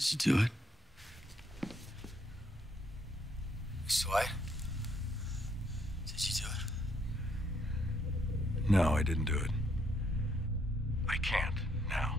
Did you do it? Swipe? Did you do it? No, I didn't do it. I can't now.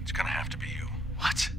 It's gonna have to be you. What?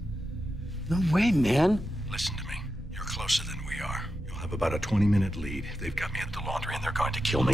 No way, man. Listen to me. You're closer than we are. You'll have about a 20 minute lead. They've got me at the laundry and they're going to kill me.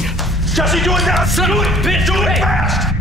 Jesse, do it now! Son do it! bitch! Do it Hey! fast!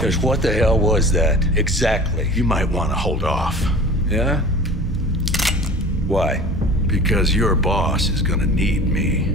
Just what the hell was that? Exactly. You might want to hold off. Yeah? Why? Because your boss is gonna need me.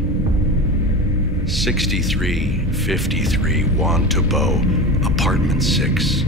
6353 Juan Tabo, apartment 6.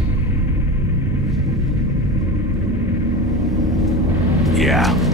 Yeah.